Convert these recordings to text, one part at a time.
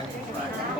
Right.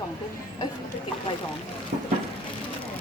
สองทุ่มเอ้ยไปติบไปสองเ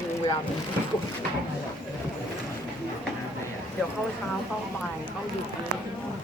ดี๋ยวเข้าเช้าเข้าบ่ายเข้าดึกอะไรที่นู่น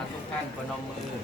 าทุกท่านพนมมือ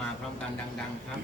มาพร้อมกันดัง ๆ ครับ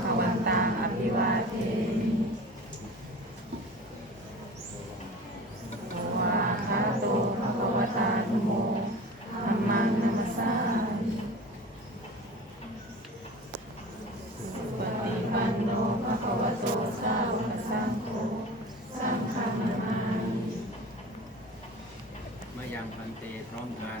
พันเตพร้อมกัน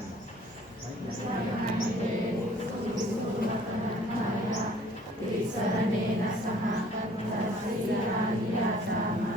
ติสระเนนะสหกัตตาสิยาลิยาจามา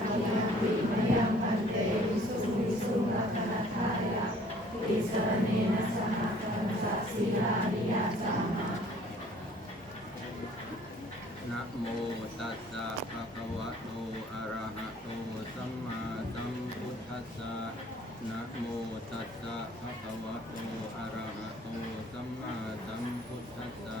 โมตัสสะภะคะวะโตอะระหะโตสัมมาสัมพุทธัสสะ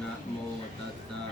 นะโมตัสสะ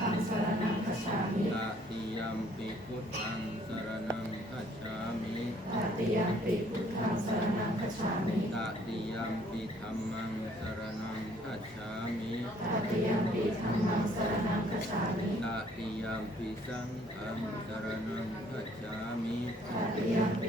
ขังสารนังคัจฉามิตาติยมปิพุทธังสารนังคัจฉามิตาติยมปิพุทธังสารนังคัจฉามิตาติยมปิธรรมังสารนังคัจฉามิตาติยมปิธรรมังสารนังคัจฉามิตาติยมปิสังอังสารนังคัจฉามิตาติยม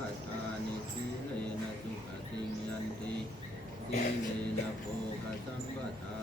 ปัฏฐานิเลนะสุติยันติสีเลนะโภคสัมปทา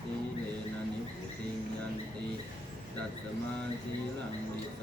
สีเลนะนิพุติยันติตัสมาสีลังดิโส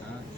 ทะเต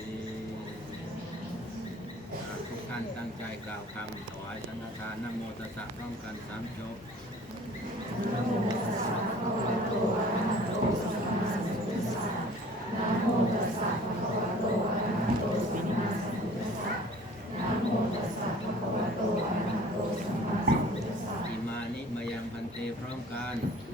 ทุกท่านตั้งใจกล่าวคำถวายสังฆทานนโมตัสสะพร้อมกันสามจบ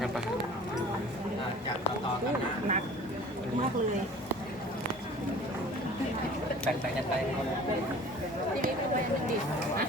กันไปจากต่อๆกันนักมากเลยแบ่งๆกันไปทีนี้ไปไว้หนึ่งดินะ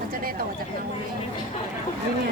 มันจะได้ต่อจากนั้นยังไง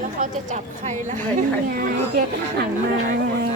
แล้วเขาจะจับใครล่ะยังไงเแกก็หันมาไง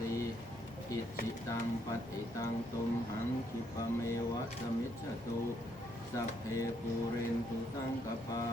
ติอิจิตังปฏิตังตุมหังคิปะเมวะสมิจฉตุสัพเพปูเรนตุสังกปา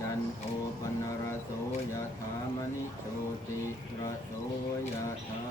จันโทปนรโสยะถามณิโชติระโสยะถา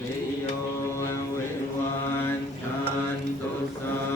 ติโยวิวันชันตุสัม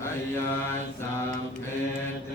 พยาสัพเพเต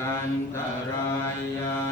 อันตรายา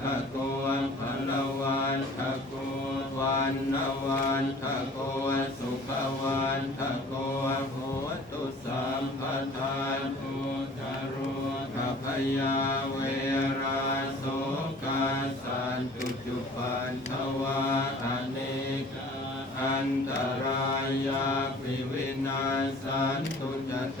ปิวินาสันตุจเต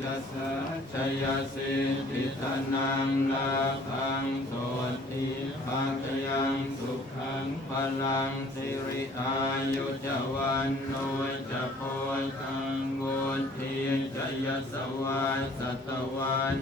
จัสะชยสิทธิธนังลาภังโสติภาคยังสุขังพลังสิริอายุจวันโนจะโพตังโกทีจยสวาสตวัน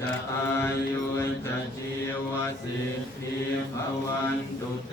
จะอายุจะชีวสิทธิภวันตุเต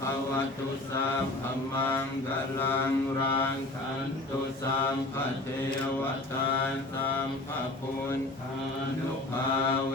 ภวตุสัพพมังกลังรังขันตุสัมภเทวตาสัมภพุทธานุภาเว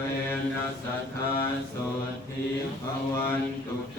นัสทธาโสทิภวันตุเต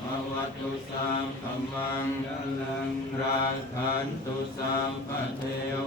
ภวตุสัมพมังกลังรังขันตุสัมภเท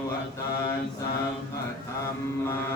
วตาสัมภธรรมา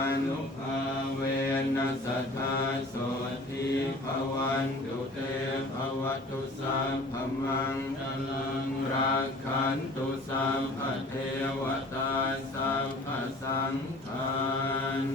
ตุสัมพมังกลังรักขันตุสัมภเทวตาสัมภสังฆา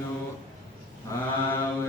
นุภาเว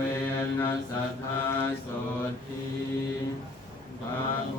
นัสทธาโสทิภ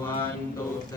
วันตุเต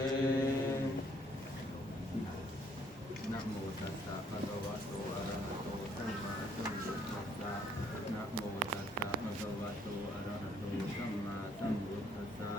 นะโมตัสสะภะคะวะโตอะระหะโตสัมมาสัมพุทธัสสะนะโมตัสสะภะคะวะโตอะระหะโตสัมมาสัมพุทธัสสะ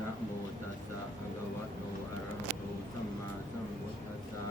นะโมตัสสะภะคะวะโตอะระหะโตสัมมาสัมพุทธัสสะ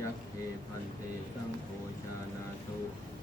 ยัคเทพันเตสังโฆชานาตุ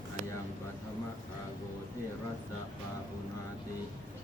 อายังปัทมะภาโกเทรัสสะปาปุนาติ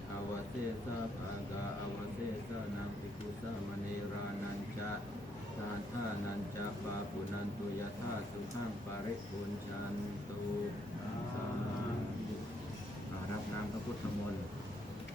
อาว เสสะภากาอาวเสสะนังภิกขุสามเนรานันจะสาธานันจะปาปุนันตุยะธาสุขังปาริปุญชันตุสาธุอ่ารับน้ำพระพุทธมนต์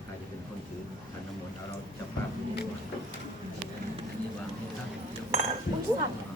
ใครรจะเป็นคนถือขันน้ำมนต์เอาเราจะปรับอันนี้วางให้ครับเดี๋ยว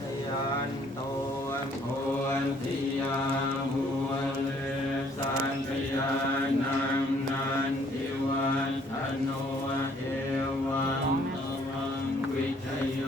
ทยานโตนโพ นทิยาหัวเลสันติยานังนันทิวันธโนเอวังตวังวิชโย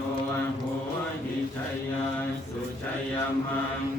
หัวหิชยาสุชยมัง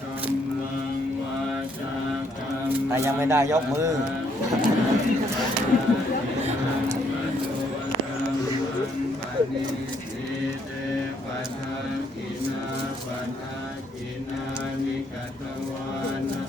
ายังไมังวาจากรรมใครยังไม่ได้ยกมืออ่า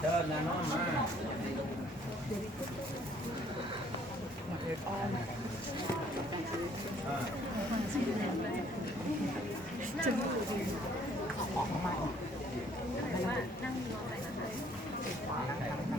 เชิญนะน้องมา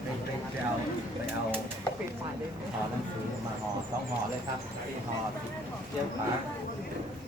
ไปไปไปเอาไปเอาห่อหนังสือมาห่อสองห่อเลยครับห่อเจียวขา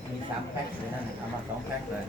มีสามแพ็คเลยนั่นเอามาสองแพ็คเลย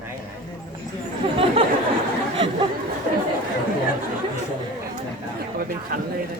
ไหนไหน เอาไปเป็นคันเลยนะ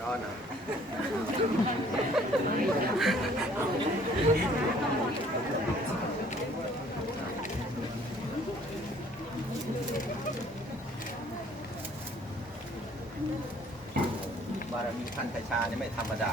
ร้อนอะ บารมีท่านชาเนี่ยไม่ธรรมดา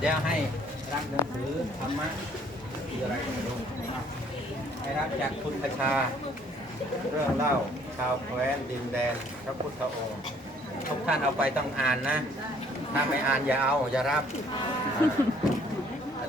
เดี๋ยวให้รับหนังสือธรรมะคืออะไรก็ไม่รู้ให้รับจากพุทธชา เรื่องเล่าชาวแคว้นดินแดนพระพุทธองค์ทุกท่านเอาไปต้องอ่านนะ ถ้าไม่อ่านอย่าเอา อย่ารับ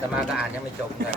ตมาก็อ่านยังไม่จบเลย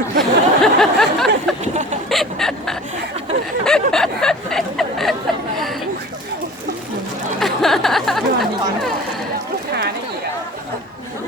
ขาได้อีกอะ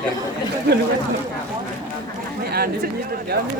เด็กคนนี้เดี๋ยวไม่อ่านดิฉันเดี๋ยวนี่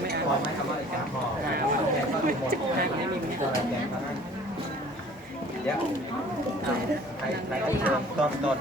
ไม่พอไหมคำว่าอีกสามพอแกก็หมดใช่คนนี้มีไหมตัวอะไรแกงมานั้นเดี๋ยว ใครใครที่เชิญต้นต้น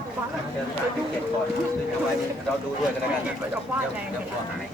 เชิญพระไปเก็บก่อนคือเอาไว้นี่เราดูด้วยกันแล้วกันเดี๋ยวเดี๋ยวเดี๋ยกลัวหาย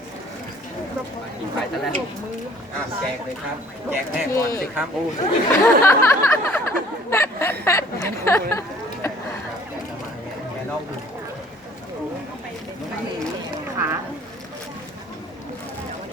ไปซะแล้วอะแจกเลยครับ แจกแม่ก่อนสิครับโอ้แม่น้องดูขา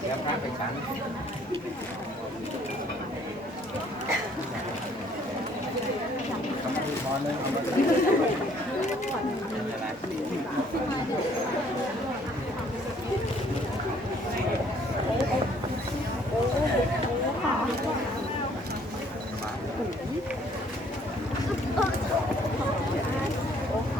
เดี๋ยวพระไปฉัน common.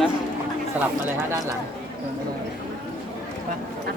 นะสลับมาเลยฮะด้านหลังไปอะ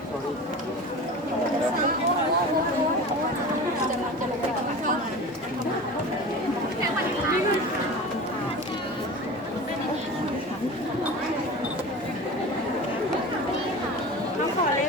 สวัสดี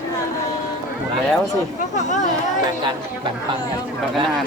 หมดแล้วสิ แบ่งกัน แบ่งปันกันแบ่งกัน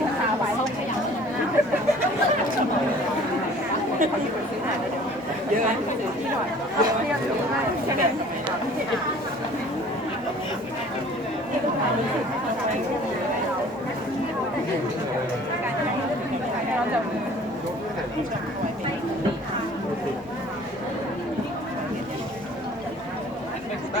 ชา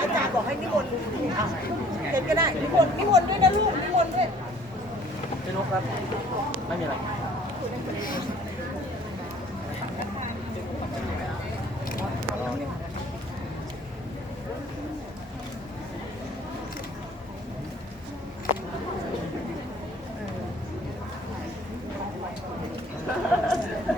อาจารย์บอกให้นิมนต์เห็นก็ได้นิมนต์นิมนต์ด้วยนะลูกนิมนต์ด้วยเจนุกครับไม่มีอะไรครับ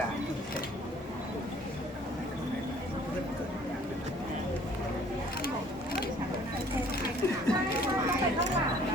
จ้ะ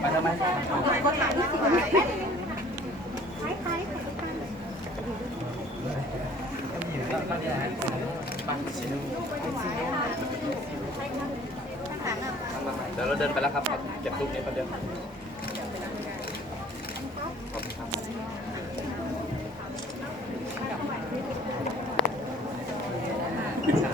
ไปทำไมก็เนี่ยฮะปังชิโนเดี๋ยวเราเดินไปแล้วครับเก็บรูปนี้แป๊บเดียวขอบคุณครับ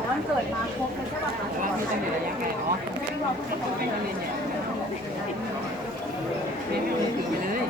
เมันเกิดมาครบเลยใช่ป่ะคะเราจะเหลือยังไงอ๋อไม่ได้เรียนเนี่ยไม่ไม่ถือไปเลย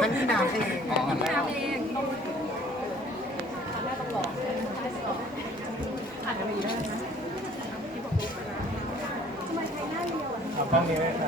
มันนี่น้ำเองอ๋อมันไม่เอา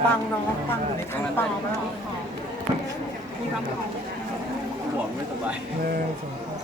ปังเน้องปังอยู่ในท้องปังมาก หัวไม่สบายหนึ่งสองครับ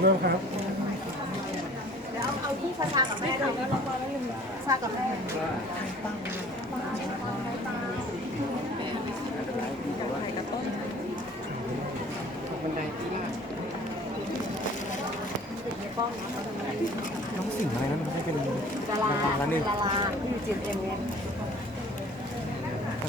เริ่มครับเดี๋ยวเอาเอาที่ชาชากับแม่ด้วยแล้วเราก็ชากับแม่บันไดที่ลาดน้องสิ่งอะไรนั้นมันให้เป็นดาราดาราหนึ่งดาราที่อยู่จีนเอ็มไงจ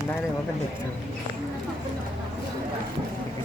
ำได้เลยว่าเป็นเด็กเธอ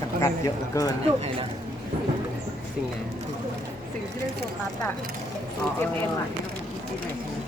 สังกัดเยอะเหลือเกินใช่นะสิ่งไหนสิ่งที่เล่นโฟกัสอะจีนเอ็มอะ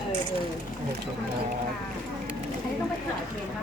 เออเออโอเคครับอันนี้ต้องไปถ่ายเพลงมา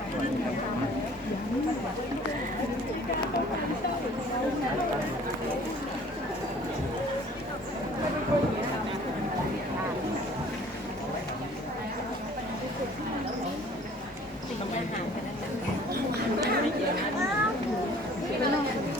ก